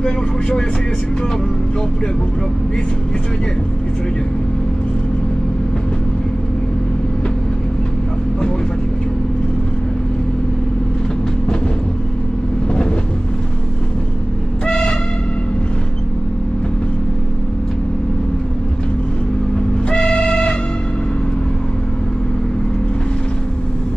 jsem jenom zkoušel, jestli, jestli to to bude, no, nic,